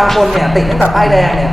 างคนเนี่ยติดตั้งแต่ป้ายแดงเนี่ย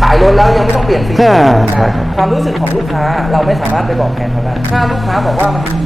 ขายรถแล้วยังไม่ต้องเปลี่ยนฟิล์มอ่านะความรู้สึกของลูกค้าเราไม่สามารถไปบอกแทนเขาได้ถ้าลูกค้าบอกว่ามันดี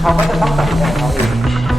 เขาก็จะต้องตัดสินใจของเขาเอง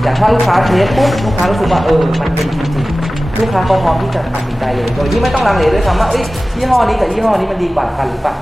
อย่างถ้าลูกค้าเทสปุ๊บลูกค้ารู้สึกว่าเออมันเป็นจริงๆลูกค้าก็พร้อมที่จะตัดสินใจเลยโดยที่ไม่ต้องลังเลด้วยซ้ำว่าเอ้ยยี่ห้อนี้กับยี่ห้อนี้มันดีกว่ากันหรือเปล่า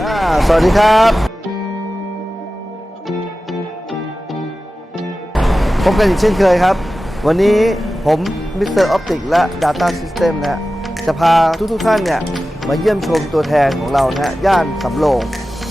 อ่าสวัสดีครับ กันอีกเช่นเคยครับ วันนี้ผมมิสเตอร์ออปติกและ Data System นะฮะจะพาทุกๆท่านเนี่ยมาเยี่ยมชมตัวแทนของเรานะฮะย่านสำโรง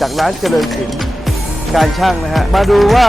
จากร้านเจริญศิลป์การช่างนะฮะมาดูว่า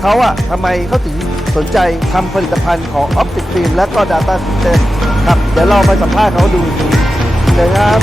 เขาอะทำไมเขาถึงสนใจทำผลิตภัณฑ์ของ Optic Film และก็ Data System ครับ เดี๋ยวเราไปสัมภาษณ์เขาดูเลยครับ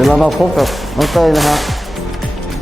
ดี๋ยวเรามาพบกับน้องเต้ยนะครับ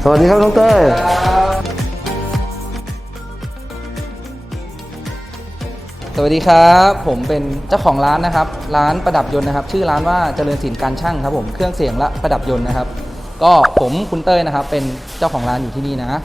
สวัสดีครับน้องเต้ยสวัสดีครับ ผมเป็นเจ้าของร้านนะครับ ร้านประดับยนต์นะครับ ชื่อร้านว่าเจริญศิลป์การช่างครับผมเครื่องเสียงและประดับยนต์นะครับ ก็ผมคุณเต้ยนะครับ เป็นเจ้าของร้านอยู่ที่นี่นะ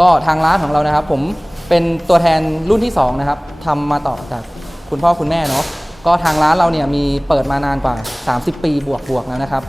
ก็ทางร้านของเรานะครับ ผมเป็นตัวแทนรุ่นที่สองนะครับทำมาต่อจากคุณพ่อคุณแม่เนาะก็ทางร้านเราเนี่ยมีเปิดมานานกว่า 30 ปีบวกบวกแล้วนะครับ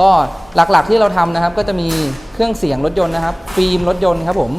ก็หลักๆที่เราทำนะครับ ก็จะมีเครื่องเสียงรถยนต์นะครับ ฟิล์มรถยนต์ครับผม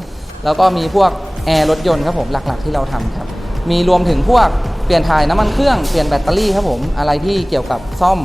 แล้วก็มีพวกแอร์รถยนต์ครับผมหลักๆที่เราทำครับ มีรวมถึงพวกเปลี่ยนถ่ายน้ำมันเครื่องเปลี่ยนแบตเตอรี่ครับผมอะไรที่เกี่ยวกับซ่อม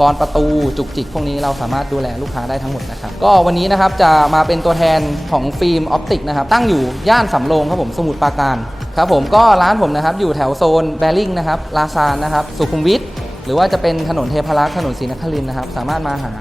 กรอนประตูจุกจิกพวกนี้เราสามารถดูแลลูกค้าได้ทั้งหมดนะครับ ก็วันนี้นะครับจะมาเป็นตัวแทนของฟิล์มออปติกนะครับ ตั้งอยู่ย่านสำโรงครับผมสมุทรปราการครับผมก็ร้านผมนะครับอยู่แถวโซนแบริ่งนะครับลาซานนะครับสุขุมวิท หรือว่าจะเป็นถนนเทพารักษ์ถนนศรีนครินนะครับ สามารถมาหา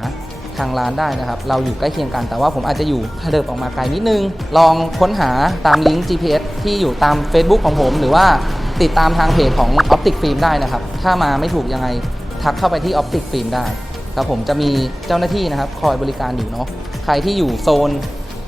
ทางร้านได้นะครับ เราอยู่ใกล้เคียงกันแต่ว่าผมอาจจะอยู่เดิบออกมาไกลนิดนึง ลองค้นหาตามลิงก์ GPS ที่อยู่ตาม Facebook ของผม หรือว่าติดตามทางเพจของ Optic Film ได้นะครับ ถ้ามาไม่ถูกยังไงทักเข้าไปที่ Optic Film ได้ครับผมจะมีเจ้าหน้าที่นะครับคอยบริการอยู่เนาะใครที่อยู่โซน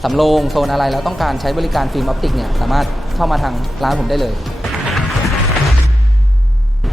สำโรงโซนอะไรแล้วต้องการใช้บริการฟิล์มออปติกเนี่ยสามารถเข้ามาทางร้านผมได้เลย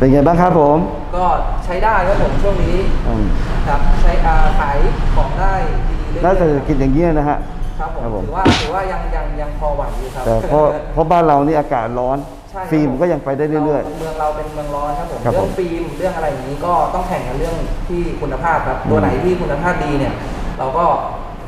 เป็นไงบ้างครับผม ก็ใช้ได้ครับผมช่วงนี้อืม ครับใช้ขายของได้ดีๆน่าจะกินอย่างนี้ยนะฮะ ครับผมครับผมถือว่าถือว่ายังยังยังพอไหวอยู่ครับแต่เพราะเพราะบ้านเรานี่อากาศร้อน ใช่ครับฟิล์มก็ยังไปได้เรื่อยเมืองเราเป็นเมืองร้อนครับผมครับเรื่ผองมฟิล์มเรื่องอะไรอย่างนี้ก็ต้องแข่งกันเรื่องที่คุณภาพครับอืม ตัวไหนที่คุณภาพดีเนี่ย เราก็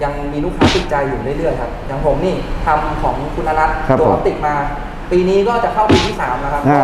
ยังมีลูกค้าติดใจอยู่เรื่อยๆครับอย่างผมนี่ทำของคุณนัทครับตัวผมออปติกมา ปีนี้ก็จะเข้าปีที่สามแล้วครับอ่า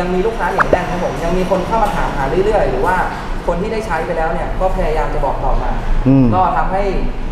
ยังมีลูกค้าเหนียวแน่นครับผมยังมีคนเข้ามาถามหาเรื่อยๆ หรือว่าคนที่ได้ใช้ไปแล้วเนี่ยก็พยายามจะบอกต่อมา อืม ก็ทำให้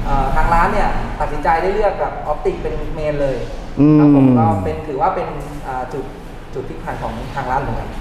เอ่อทางร้านเนี่ยตัดสินใจได้เลือกแบบออปติกเป็นเมนเลยอืมครับผมก็เป็นถือว่าเป็นอ่าจุดจุดพลิกผันของทางร้านเหมือนกันๆ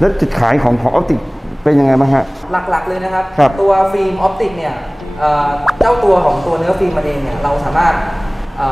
แล้วจุดขายของของออปติกเป็นยังไงบ้างฮะ หลักๆเลยนะครับ ครับตัวฟิล์มออปติกเนี่ยเอ่อเจ้าตัวของตัวเนื้อฟิล์มมันเองเนี่ยเราสามารถเอ่อ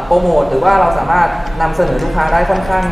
โปรโมทหรือว่าเราสามารถนำเสนอลูกค้าได้ค่อนข้าง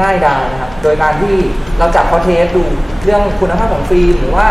ง่ายดายนะครับ โดยการที่เราจับคอเทสดูเรื่องคุณภาพของฟิล์มหรือว่า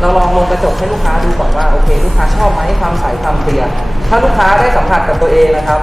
เราลองลงกระจกให้ลูกค้าดูก่อนว่าโอเค ลูกค้าชอบไหมความใสความเคลียร์ถ้าลูกค้าได้สัมผัสกับตัวเองนะครับ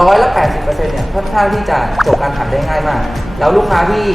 ร้อยละแปดสิบเปอร์เซ็นต์เนี่ยค่อนข้างที่จะจบการขายได้ง่ายมาก แล้วลูกค้าที่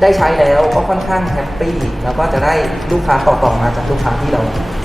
ได้ใช้แล้วก็ค่อนข้างแฮปปี้แล้วก็จะได้ลูกค้าต่อๆมาจากลูกค้าที่เรา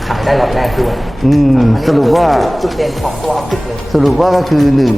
ขายได้ล็อตแรกด้วยอืมอันนี้สรุปว่า คือจุดเด่นของตัวออฟฟิศเลยสรุปว่าก็คือหนึ่ง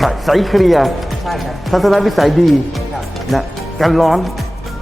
ขายใสเคลียร์ใช่ครับทัศนวิสัยดีครับนะกันร้อน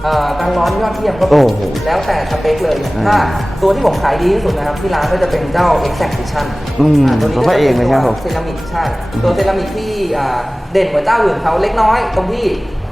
เอ่อการร้อนยอดเยี่ยมก็โอ้โหแล้วแต่สเปคเลยอ่าถ้าตัวที่ผมขายดีที่สุดนะครับที่ร้านก็จะเป็นเจ้า Exact Vision อืมอ่าตัวนี้ของก็พระจะเอกเป็นเลยครับผมตัวเซรามิกใช่ตัวเซรามิกที่อ่าเด่นกว่าเจ้าอื่นเขาเล็กน้อย ตรงที่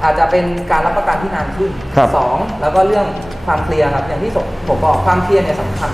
อาจจะเป็นการรับประกันที่นานขึ้นครับ สองแล้วก็เรื่องความเคลียร์ครับอย่างที่ผมบอกความเคลียร์เนี่ยสำคัญ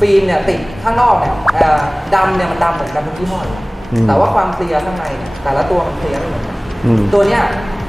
ฟิล์มเนี่ยติดข้างนอกเนี่ยเอ่อดำเนี่ยมันดำเหมือนกันทุกยี่ห้อเลยอืมแต่ว่าความเคลียร์ข้างในเนี่ยแต่ละตัวมันเคลียร์ไม่เหมือนกันอืม ตัวเนี้ย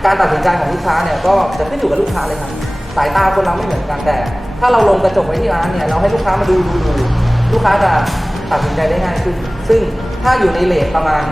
การตัดสินใจของลูกค้าเนี่ยก็จะขึ้นอยู่กับลูกค้าเลยครับสายตาคนเราไม่เหมือนกันแต่ ถ้าเราลงกระจกไว้ที่ร้านเนี่ยเราให้ลูกค้ามาดูดูดูลูกค้าจะตัดสินใจได้ง่ายขึ้น ซึ่งถ้าอยู่ในเลทประมาณ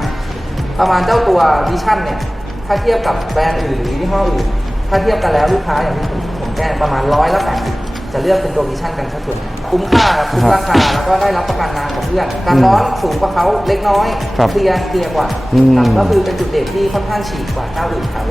ประมาณเจ้าตัววิชั่นเนี่ย ถ้าเทียบกับแบรนด์อื่นหรือยี่ห้ออื่น ถ้าเทียบกันแล้วลูกค้าอย่างที่ผมผมแจ้งประมาณร้อยละแปดสิบ จะเลือกเป็นตัววิชั่นกันสักส่วนใหญ่คุ้มค่าครับคุ้มราคาแล้วก็ได้รับประกันนานกว่าเพื่อนการร้อนสูงกว่าเขาเล็กน้อยครับเคลียร์เคลียร์กว่าอืม ครับก็คือเป็นจุดเด่นที่ค่อนข้างฉีกกว่าเจ้าอื่นเขา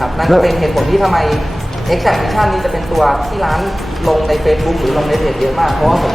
ครับนั่นแล้ก็วเป็นเหตุผลที่ทำไม Exact Vision นี้จะเป็นตัวที่ร้านลงใน Facebook หรือลงในเพจเยอะมาก เพราะว่าผม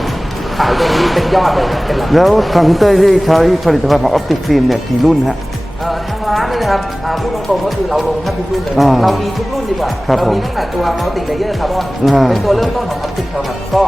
ขายตัวนี้เป็นยอดเลยนะเป็นหลักแล้วทางคุณเต้ยที่ใช้ผลิตภัณฑ์ของออปติกฟิล์มเนี่ยกี่รุ่นฮะ เอ่อทาง ร้านนี่นะครับอ่าพูดตรงๆก็คือเราลงแทบทุกรุ่นเลย อ่าเรามีทุกรุ่นดีกว่า ครับเรามีผมตั้งแต่ตัวมัลติเลเยอร์คาร์บอนอ่าเป็นตัวเริ่มต้นของออปติกเขาครับ ก็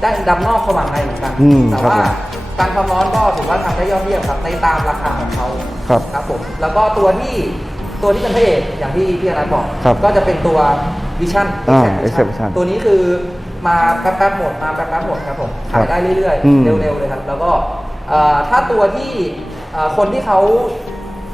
ได้ดำนอกสว่างในเหมือนกัน อืมแต่ครับว่าผมการความร้อนก็ถือว่าทำได้ยอดเยี่ยมครับในตามราคาของเขาครับครับผม แล้วก็ตัวที่ตัวที่เป็นพระเอกอย่างที่พี่อนันต์บอก ครับก็จะเป็นตัววิชั่น อ่า Exact Vision ตัวนี้คือมาแป๊บๆหมดมาแป๊บๆหมดครับผมขายได้เรื่อยอืม ๆ เร็วๆเลยครับ แล้วก็เอ่อถ้าตัวที่เอ่อคนที่เขา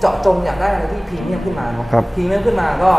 เจาะจงอยากได้อะไรที่พรีเมียมขึ้นมาเนาะครับ พรีเมียมขึ้นมาก็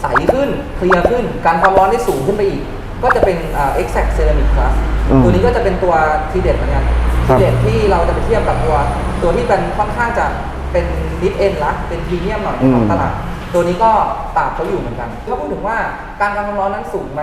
ใสขึ้นเคลียร์ขึ้น การความร้อนได้สูงขึ้นไปอีก ก็จะเป็นเอ่อ exact ceramic plus อืมตัวนี้ก็จะเป็นตัวทีเด็ดเหมือนกันครัทีบ เด็ดที่เราจะไปเทียบกับตัวตัวที่เป็นค่อนข้างจะเป็นมิดเอ็นละเป็นพรีเมียมหน่อยของตลาด ตัวนี้ก็ปราบเขาอยู่เหมือนกัน ถ้าพูดถึงว่าการกันความร้อนนั้นสูงไหม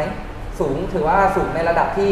สูงถือว่าสูงในระดับที่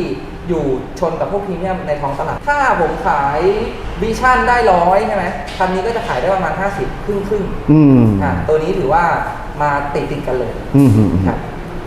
อยู่ชนกับพวกพรีเมียมในท้องตลาด ถ้าผมขายวิชั่นได้ร้อยใช่ไหมคันนี้ก็จะขายได้ประมาณ 50 ครึ่งครึ่งๆอืมอะตัวนี้ถือว่ามาติดติดๆกันเลยอืมอืมอืมครับ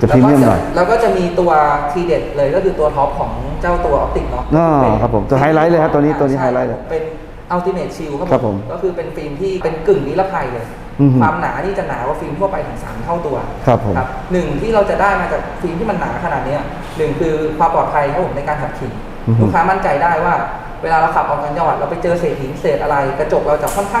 จะพรีเมียมหน่อยแล้วก็จะมีตัวทีเด็ดเลยก็คือตัวท็อปของเจ้าตัวออปติกเนาะอ่าเป็นครับผมตัวไฮไลท์เลยครับตัวนี้ตัวนี้ใช่ไฮไลท์เลยเป็นอัลติเมทชิลครับครับผมก็คือเป็นฟิล์มที่เป็นกึ่งนิรภัยเลยอือหือ ความหนานี่จะหนากว่าฟิล์มทั่วไปถึง3เท่าตัวครับผมหนึ่งที่เราจะได้มาจากฟิล์มที่มันหนาขนาดเนี้ยหนึ่งคือความปลอดภัยครับผมในการขับขี่อือหือลูกค้ามั่นใจได้ว่าเวลาเราขับออกต่างจังหวัดเราไปเจอเศษหินเศษอะไร กระจกเราจะค่อนข้า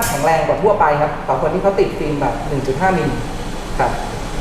งแข็งแรงกว่าทั่วไปครับต่อคนที่เขาติดฟิล์มแบบ 1.5มิลครับ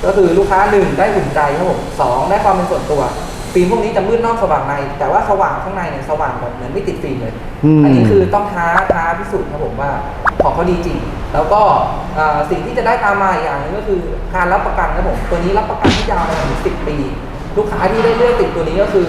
ก็คือลูกค้าหนึ่งได้อุ่นใจครับผมสองได้ความเป็นส่วนตัว ฟิล์มพวกนี้จะมืดนอกสว่างใน แต่ว่าสว่างข้างในเนี่ยสว่างแบบเหมือนไม่ติดฟิล์มเลย อืม อันนี้คือต้องท้าท้าพิสูจน์ครับผมว่าของเขาดีจริง แล้วก็เอ่อสิ่งที่จะได้ตามมาอีกอย่างหนึงก็คือการรับประกันครับผมตัวนี้รับประกันที่ยาวนานถึงสิปี ลูกค้าที่ได้เลือกติดตัวนี้ก็คือ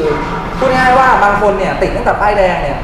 พูดง่ายๆว่าบางคนเนี่ยติดตั้งแต่ป้ายแดงเนี่ย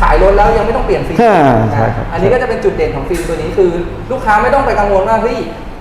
ขายรถแล้วยังไม่ต้องเปลี่ยนฟิล์มใช่ใช่ครับ อันนี้ก็จะเป็นจุดเด่นของฟิล์มตัวนี้คือ ลูกค้าไม่ต้องไปกังวลว่าเฮ้ย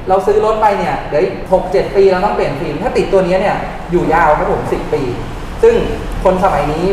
เราซื้อรถไปเนี่ยเดี๋ยวหกเจ็ดปีเราต้องเปลี่ยนฟิล์มถ้าติดตัวนี้เนี่ยอยู่ยาวครับผมสิบปี ซึ่งคนสมัยนี้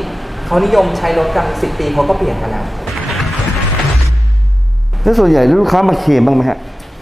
เขานิยมใช้รถกันสิบปีเขาก็เปลี่ยนกันแล้ว แล้วส่วนใหญ่ลูกค้ามาเคลมบ้างไหมฮะ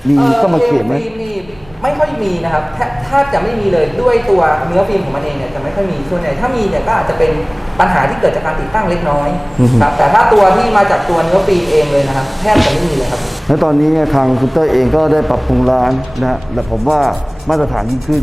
มีก็มาเคลมไหม ฟิล์มนี่ไม่ค่อยมีนะครับแทบแทบจะไม่มีเลยด้วยตัวเนื้อฟิล์มของมันเองเนี่ยจะไม่ค่อยมีส่วนใหญ่ถ้ามีเนี่ยก็อาจจะเป็นปัญหาที่เกิดจากการติดตั้งเล็กน้อยอือฮึ ครับแต่ถ้าตัวที่มาจากตัวเนื้อฟิล์มเองเลยนะครับ แทบจะไม่มีเลยครับ แล้วตอนนี้เนี่ยทางคุณเตอร์เองก็ได้ปรับปรุงร้านนะฮะแต่ผมว่ามาตรฐานยิ่งขึ้น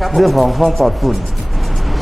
ครับผม เรื่องของห้องปลอดฝุ่น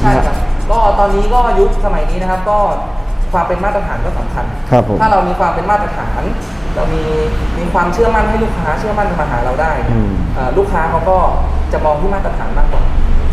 ใช่ครับก็ตอนนี้ก็ยุคสมัยนี้นะครับ ก็ความเป็นมาตรฐานก็สำคัญ ครับผมถ้าเรามีความเป็นมาตรฐาน เรามีมีความเชื่อมั่นให้ลูกค้าเชื่อมั่นมาหาเราได้อืม เอ่อลูกค้าเขาก็จะมองที่มาตรฐานมากกว่า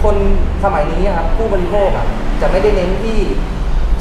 คนสมัยนี้ครับผู้บริโภคอะจะไม่ได้เน้นที่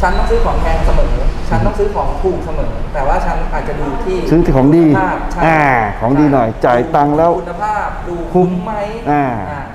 ฉันต้องซื้อของแพงเสมอ ฉันต้องซื้อของถูกเสมอ แต่ว่าฉันอาจจะดูที่ซื้อที่ของดีคุณภาพใช่อ่าของดีหน่อยจ่ายตังค์แล้วคุณภาพดูคุ้คุ้มมไหมอ่า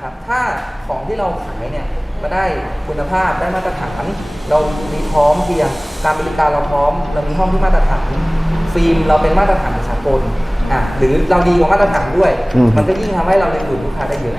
ครับถ้าของที่เราขายเนี่ยมาได้คุณภาพได้มาตรฐาน เรามีพร้อมเพรียงการบริการเราพร้อม เรามีห้องที่มาตรฐานฟิล์มเราเป็นมาตรฐานสากลอะหรือเราดีกว่ามาตรฐานด้วย อืม มันก็ยิ่งทำให้เราดึงดูดลูกค้าได้เยอะ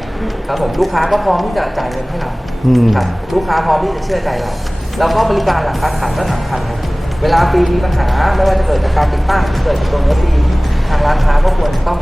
ครับผมลูกค้าก็พร้อมที่จะจ่ายเงินให้เรา อืม ครับลูกค้าพร้อมที่จะเชื่อใจเรา แล้วก็บริการหลังการขายก็สำคัญครับเวลาฟิล์มมีปัญหาไม่ว่าจะเกิดจากการติดตั้งเกิดจากตัวเนื้อฟิล์มทางร้านค้าก็ควรจะต้อง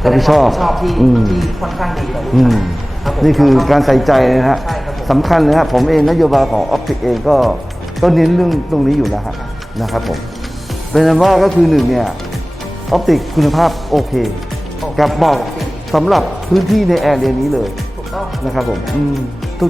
แสดงความรับผิดชอบที่อืมที่ค่อนข้างดีต่อลูกอืค้ามรับผมนี่คือการใส่ใจนะฮะใช่ครับผมสำคัญนะฮะผมเองนโยบายของออปติกเองก็ก็เน้นเรื่องตรงนี้อยู่นะฮะครับนะครับผมเป็นนั้นว่าก็คือหนึ่งเนี่ยออปติกคุณภาพโอเค กับเหมาะสำหรับพื้นที่ในแอร์เรียนี้เลยถูกต้องนะครับผมอืม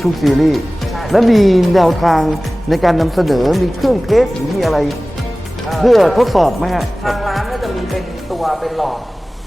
ทุกๆซีรีส์ใช่ และมีแนวทางในการนำเสนอมีเครื่องเทสหรือมีอะไร เพื่อทดสอบไหมฮะ ทางร้านก็จะมีเป็นตัวเป็นหลอด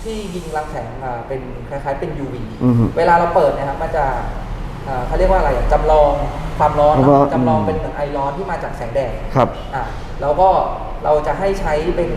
ที่ยิงรังแสงมาเป็นคล้ายๆเป็น UV อือฮึเวลาเราเปิดเนะครับมันจะเอ่อเขาเรียกว่าอะไรอะจำลองความร้อนความร้อนเนอะจำลองอืมเป็นเหมือนไอร้อนที่มาจากแสงแดดครับ อะแล้วก็เราจะให้ใช้เป็น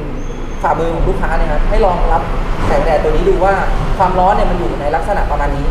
ฝ่ามือของลูกค้าเนี่ยครับให้ลองรับแสงแดดตัวนี้ดูว่าความร้อนเนี่ยมันอยู่ในลักษณะประมาณนี้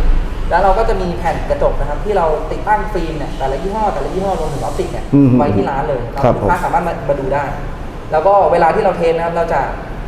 แล้วเราก็จะมีแผ่นกระจกนะครับ ที่เราติดตั้งฟิล์มเนี่ยแต่ละยี่ห้อแต่ละยี่ห้อรวมถึงออปติกเนี่ยอืมไว้ที่ร้านเลยเราครับลูกค้าสามารถมามาดูได้ แล้วก็เวลาที่เราเทสนะครับ เราจะ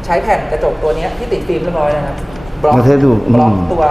ใช้แผ่นกระจกตัวเนี้ยที่ติดฟิล์มเรียบร้อยนะครับบล็อกมาเทสดูบล็อกอืม ตัว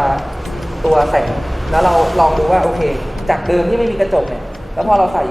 ตัวแสงแล้วเราลองดูว่าโอเค จากเดิมที่ไม่มีกระจกเนี่ย แล้วพอเราใส่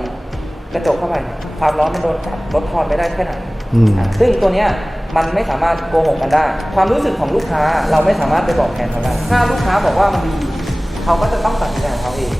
กระจกเข้าไปเนี่ยความร้อนมันโดนจับลดทอนไปได้แค่ไหน อืมอะซึ่งตัวเนี้ยมันไม่สามารถโกหกกันได้ ความรู้สึกของลูกค้าเราไม่สามารถไปบอกแทนเขาได้ ถ้าลูกค้าบอกว่ามันดี เขาก็จะต้องตัดสินใจของเขาเอง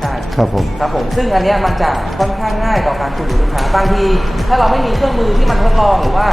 ใช่ครับผมครับผมซึ่งอันเนี้ยมันจะค่อนข้างง่ายต่อการคุยกับลูกค้าบางที ถ้าเราไม่มีเครื่องมือที่มันทดลองหรือว่า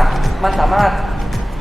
มันสามารถ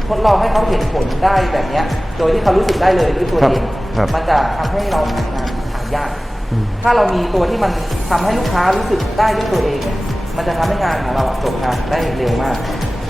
ทดลองให้เขาเห็นผลได้แบบเนี้ย โดยที่เขารู้สึกได้เลยด้วยตัวครับเองครับมันจะทำให้เราหางานหายาก อืม ถ้าเรามีตัวที่มันทำให้ลูกค้ารู้สึกได้ด้วยตัวเองเนี่ยมันจะทำให้งานของเราอะจบงานได้เร็วมาก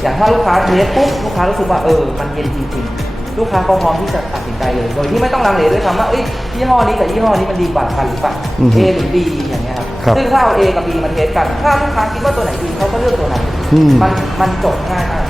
อย่างถ้าลูกค้าเทสปุ๊บลูกค้ารู้สึกว่าเออ มันเย็นจริงๆ ลูกค้าก็พร้อมที่จะตัดสินใจเลย โดยที่ไม่ต้องลังเลด้วยซ้ำว่าเอ้ยยี่ห้อนี้กับยี่ห้อนี้มันดีกว่ากันหรือเปล่า อือฮึ A หรือ B อย่างเงี้ยครับครับซึ่งถ้าเอา A กับ B มาเทสกัน ถ้าลูกค้าคิดว่าตัวไหนดีเขาก็เลือกตัวนั้นอืม มันมันจบง่ายมาก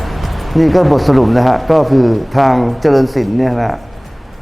นี่ก็บทสรุปนะฮะ ก็คือทางเจริญศิลป์เนี่ยนะฮะ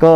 ก็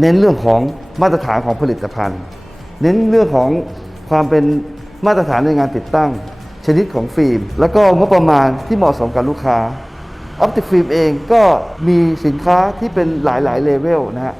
เน้นเรื่องของมาตรฐานของผลิตภัณฑ์ เน้นเรื่องของความเป็นมาตรฐานในงานติดตั้ง ชนิดของฟิล์ม แล้วก็งบประมาณที่เหมาะสมกับลูกค้า ออปติกฟิล์มเองก็มีสินค้าที่เป็นหลายๆเลเวลนะฮะ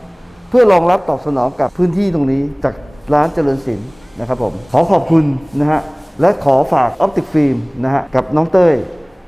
เพื่อรองรับตอบสนองกับพื้นที่ตรงนี้จากร้านเจริญศิลป์นะครับผมขอขอบคุณนะฮะและขอฝากออปติกฟิล์มนะฮะกับน้องเต้ย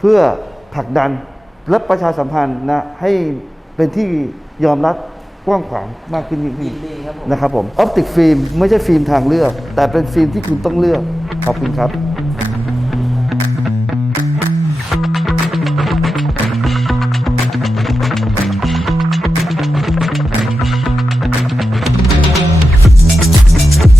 เพื่อผลักดันและประชาสัมพันธ์นะให้เป็นที่ยอมรับกว้างขวางมากขึ้นยิ่งขึ้นนดีครับผมนะครับผมออปติกฟิล์มไม่ใช่ฟิล์มทางเลือก แต่เป็นฟิล์มที่คุณต้องเลือกขอบคุณครับ